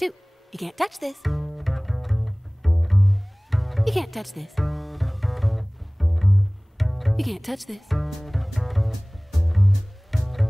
You can't touch this. You can't touch this. You can't touch this.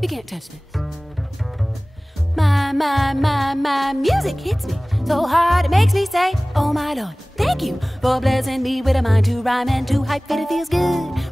You can't touch this. My, my, my, my music hits me so hard it makes me say, Oh my lord, thank you for blessing me with a mind to rhyme and to hype it. It feels good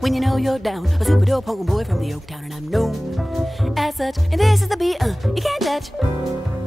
when you know you're down. A super dope homeboy from the Oaktown, and I'm known as such. And this is the beat, uh, you can't touch.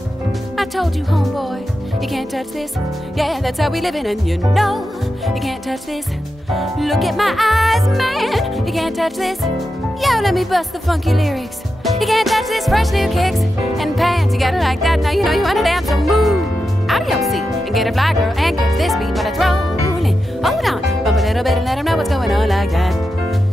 Told you, homeboy, you can't touch this. Yeah, that's how we living, and you know you can't touch this. Look at my eyes, man, you can't touch this. Yo, let me bust the funky lyrics. You can't touch this fresh new kicks and pants. You got it like that. Now you know you wanna dance, so move out of your seat and get a fly girl and catch this beat, but it's rolling. Hold on, bump a little bit and let them know what's going on like that.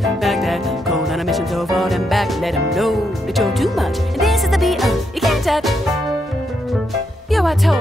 Like that. Cold on a mission, so forward and back. Let them know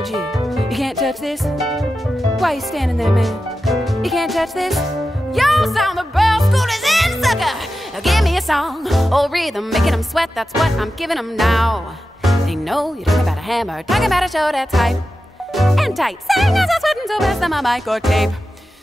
told you, you can't touch this. Why you standing there, man? You can't touch this. Yo, sound the bell, school is in, sucker. Now give me a song or rhythm, making them sweat. That's what I'm giving them now. They know you're talking about a hammer, talking about a show that's hype and tight. Saying as I'm sweating so fast on my mic or tape.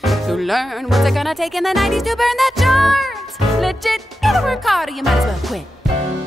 To learn what's it gonna take in the 90s to burn the charts. Legit, gotta work hard or you might as well quit.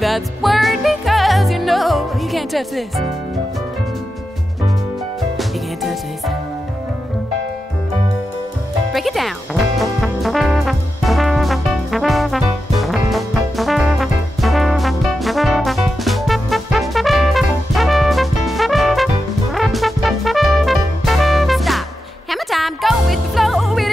That's word because you know you can't touch this.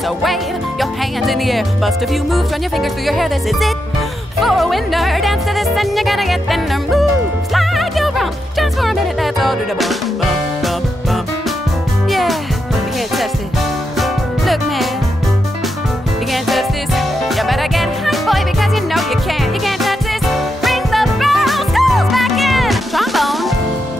So wave your hands in the air, bust a few moves, run your fingers through your hair. This is it. For a winner. Dance to this, and you're gonna get thinner. Moves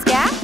Scat.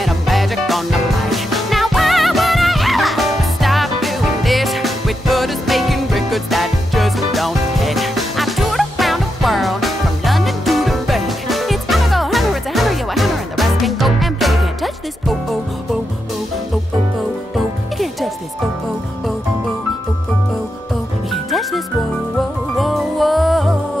This. Oh oh oh oh oh oh oh oh. You can't touch this. Whoa whoa whoa whoa.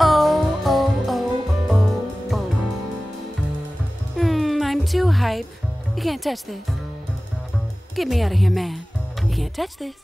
Oh oh oh oh oh. Mm, I'm too hype. You can't touch this. Get me out of here, man. You can't touch this.